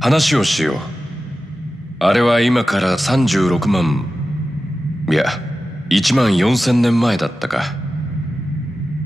話をしよう。あれは今から36万。いや1万4000年前だったか。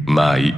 まあいい。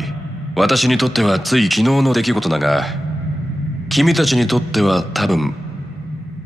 私にとってはつい昨日の出来事だが君たちにとっては多分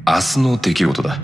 明日の出来事だ。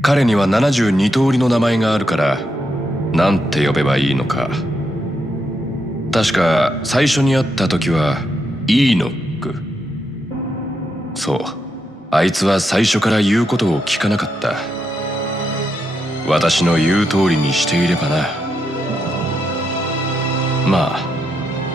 彼には72通りの名前があるから何て呼べばいいのか。確か最初に会った時はイーノックそう。あいつは最初から言うことを聞かなかった。私の言う通りにしていればな。まあ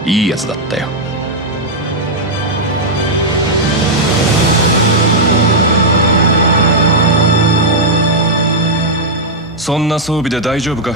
いいやつだったよ。そんな装備で大丈夫か？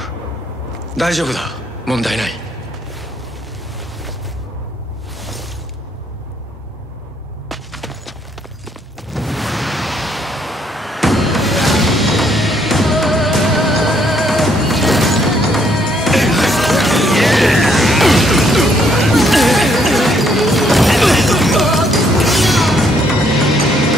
大丈夫だ。問題ない。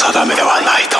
定めではないと。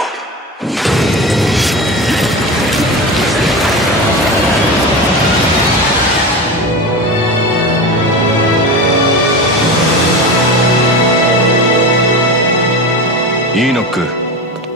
イーノック。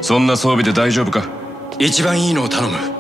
そんな装備で大丈夫か？一番いいのを頼む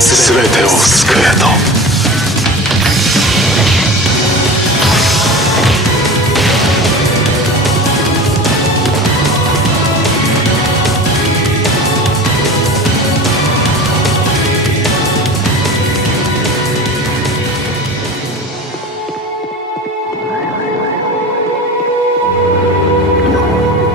全てを救えと。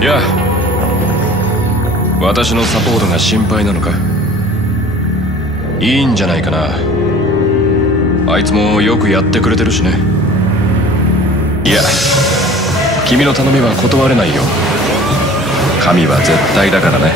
いや私のサポートが心配なのか？いいんじゃないかな。あいつもよくやってくれてるしね。いや君の頼みは断れないよ。神は絶対だからね。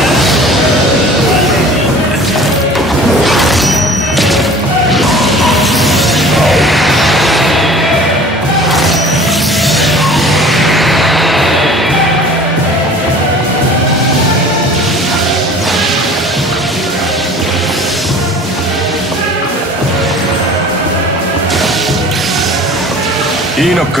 イーノック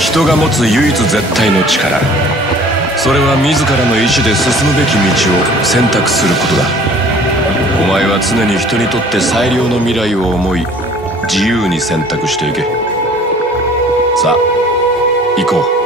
人が持つ唯一絶対の力。それは自らの意志で進むべき道を選択することだ。お前は常に人にとって最良の未来を思い自由に選択していけ。さあ行こう。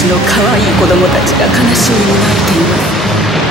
私の可愛い子供たちが悲しみに泣いています。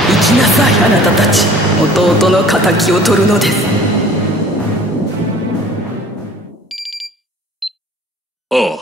行きなさいあなたたち。弟の敵を取るのです。ああ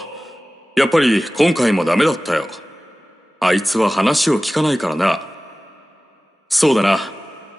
やっぱり今回もダメだったよ。あいつは話を聞かないからな。そうだな。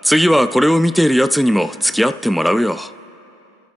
次はこれを見ている奴にも付き合ってもらうよ。